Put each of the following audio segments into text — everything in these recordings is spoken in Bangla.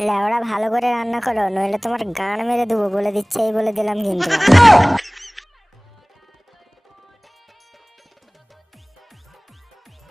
ভালো করে রান্না করো নইলে তোমার গান মেরে দেবো বলে দিচ্ছে এই বলে দিলাম কিন্তু।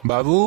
বাবু?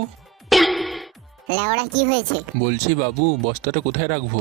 লেওড়া কি হয়েছে? বলছি বাবু বস্তাটা কোথায় রাখব?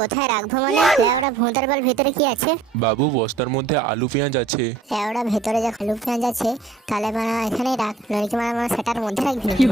কোথায় রাখব মানে? লেওড়া ভোঁতার বাল ভেতরে কি আছে? বাবু বস্তার মধ্যে আলু পেঁয়াজ আছে। লেওড়া ভেতরে যা আলু পেঁয়াজ আছে তাহলে মানে এখানেই রাখ নইলে কি মানে আমার সেটার মধ্যে রাখবি? নাকি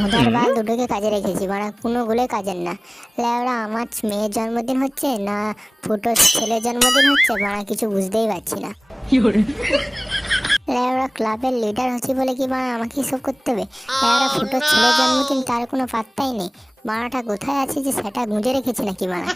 ভোঁতার বাল দুটোকে কাজে রেখেছি মানে কোনো গুলো কাজের না। লেওড়া আমার মেয়ের জন্মদিন হচ্ছে না ফুটো ছেলের জন্মদিন হচ্ছে মানে কিছু বুঝতেই পারছি না। লেওড়া ক্লাবের লিডার হচ্ছি বলে কি মা আমাকে সব করতে হবে লেওড়া ফুটো ছেলে জন্মদিন তার কোনো পাত্তাই নেই মারাটা কোথায় আছে যে সেটা গুঁজে রেখেছে নাকি মারা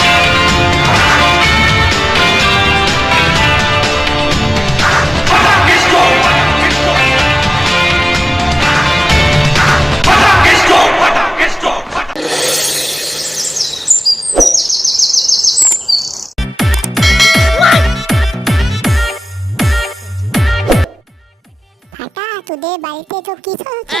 তোদের বাড়িতে তো কি হচ্ছে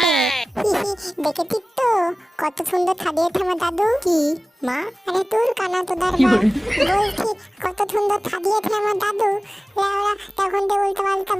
দেখেছিস তো? কত সুন্দর সাজিয়েছে আমার দাদু। কি? মা? আরে তোর কানা তোদার মা। বলছি কত সুন্দর সাজিয়েছে আমার দাদু। লেওড়া তখন তো উল্টো পাল্টা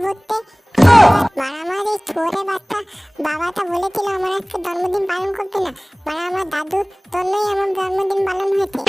মানে আমার এই ছোড়ে বাচ্চা। বাবাটা বলেছিল আমার আজকে জন্মদিন পালন করতে না। মানে আমার দাদুর জন্যই আমার জন্মদিন পালন হয়েছে।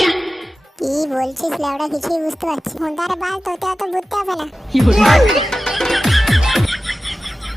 কি বলছিস লেওড়া কিছুই বুঝতে পারছি মোদার বাল তোতে অত বুঝতে হবে না।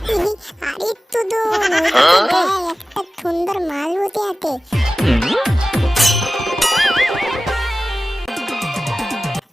আরে তুদু একটা সুন্দর মালবতি আছে।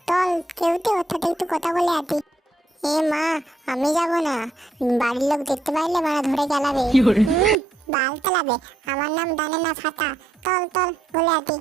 চল কেউ তো ওর সাথে একটু কথা বলে আছি এ মা আমি যাব না। বাড়ির লোক দেখতে পাইলে মারা ধরে গেলাবে বাল চালাবে আমার নাম ডানে না ফাটা। তল তল বলে আছি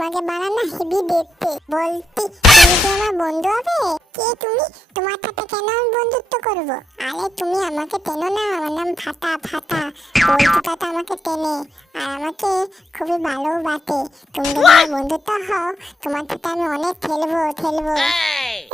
তোমাকে বাড়া না হেভি দেখতে। বলতি তুমি কি আমার বন্ধু হবে? কে তুমি? তোমার সাথে কেন আমি বন্ধুত্ব করব? আরে তুমি আমাকে টেনো না আমার নাম ফাটা ফাটা। বলছি কথা আমাকে টেনে আর আমাকে খুবই ভালো বাটে তুমি যদি আমার বন্ধুত্ব হও তোমার সাথে আমি অনেক খেলব খেলব।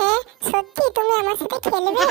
এ, সত্যি তুমি আমার সাথে খেলবে?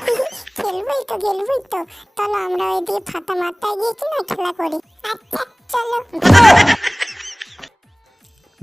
খেলবোই তো খেলবোই তো। চলো আমরা ওই দিয়ে ফাটা মাথায় গিয়ে কিনা খেলা করি? আচ্ছা চলো।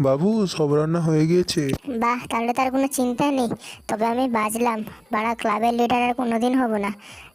বাবু সব রান্না হয়ে গিয়েছে? বাহ তাহলে তার কোনো চিন্তা নেই। তবে আমি বাজলাম। বাড়া ক্লাবের লিডার আর কোনোদিন হব না।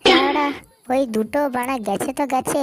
লেওড়া ওই দুটো বাড়া গেছে তো গেছে।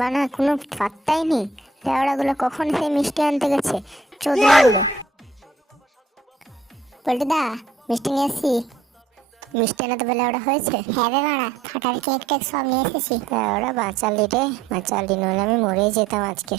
বাড়া কোনো পাত্তাই নেই। লেওড়াগুলো কখন সেই মিষ্টি আনতে গেছে? চোদ্দাগুলো পল্টুদা মিষ্টি নিয়ে এসছি মিষ্টি এনে তো বেলা ওটা হয়েছে? হ্যাঁ রে মারা ফাটার কেক টেক সব নিয়ে এসেছি। ওরা বাঁচালি রে বাঁচালি নইলে আমি মরেই যেতাম আজকে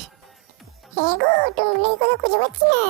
হ্যাঁ গো টুনটুনি করে খুঁজে পাচ্ছি না।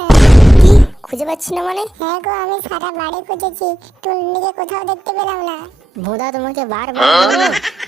কি? খুঁজে পাচ্ছি না মানে? হ্যাঁ গো আমি সারা বাড়ি খুঁজেছি টুনটুনিকে কোথাও দেখতে পেলাম না। ভোদা তোমাকে বারবার বলল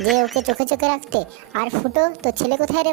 যে ওকে চোখে চোখে রাখতে। আর ফুটো তো ছেলে কোথায় রে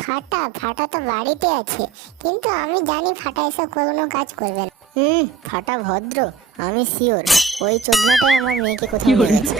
ফাটা ফাটা তো বাড়িতে আছে। কিন্তু আমি জানি ফাটা এসব কোনো কাজ করবে না। হুম ফাটা ভদ্র আমি শিওর। ওই চোদনাটাই আমার মেয়েকে কোথায় নিয়ে গেছে।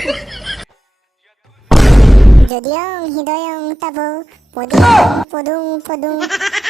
যদিও হৃদয়ং তব পদুং পদুং পদুং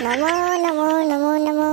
নমো নমো নমো নমো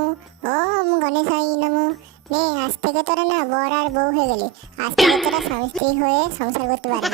ওম গণেশাই নমো। নে আজ থেকে তোরা না বর আর বউ হয়ে গেলি। আজ থেকে তোরা স্বামী স্ত্রী হয়ে সংসার করতে পারবি।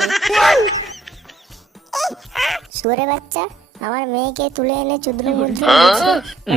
সুরে বাচ্চা আমার মেয়েকে তুলে এনে চুদ্র মুদ্র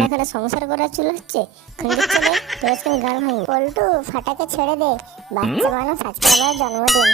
এখানে সংসার করার চুল হচ্ছে। খন্ডিত ছেলে তোর আজকে গান পল্টু ফাটাকে ছেড়ে দে। বাচ্চা মানুষ আজকে আমার জন্মদিন।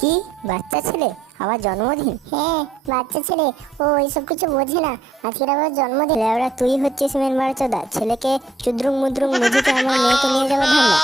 কি? বাচ্চা ছেলে? আমার জন্মদিন? হ্যাঁ বাচ্চা ছেলে। ও এইসব কিছু বোঝে না। আজকের আমার জন্মদিন। লেওড়া তুই হচ্ছিস মেন মারচোদা। ছেলেকে চুদ্রুং মুদ্রুং বুঝিতে আমার মেয়েকে নিয়ে যাব ধান্দা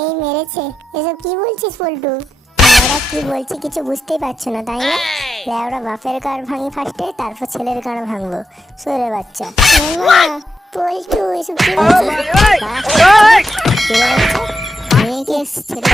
এই মেরেছে। এসব কি বলছিস পল্টু? লেওড়া কি বলছি কিছু বুঝতেই পারছ না তাই না? লেওড়া বাপের কার ভাঙি ফার্স্টে তারপর ছেলের কার ভাঙবো। সুরে বাচ্চা। পল্টু এসব কি বলছিস? মেয়েকে ছেলে